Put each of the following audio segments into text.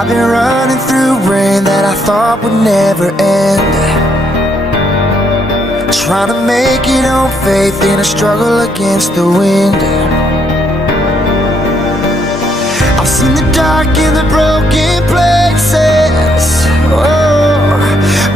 I've been running through rain that I thought would never end. Trying to make it on faith in a struggle against the wind. I've seen the dark and the broken places. Oh,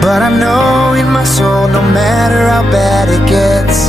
but I know in my soul, no matter how bad it gets,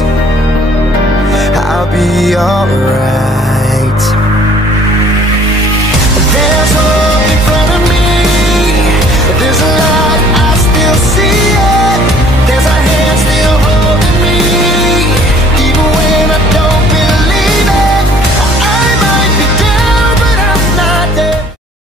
I'll be alright.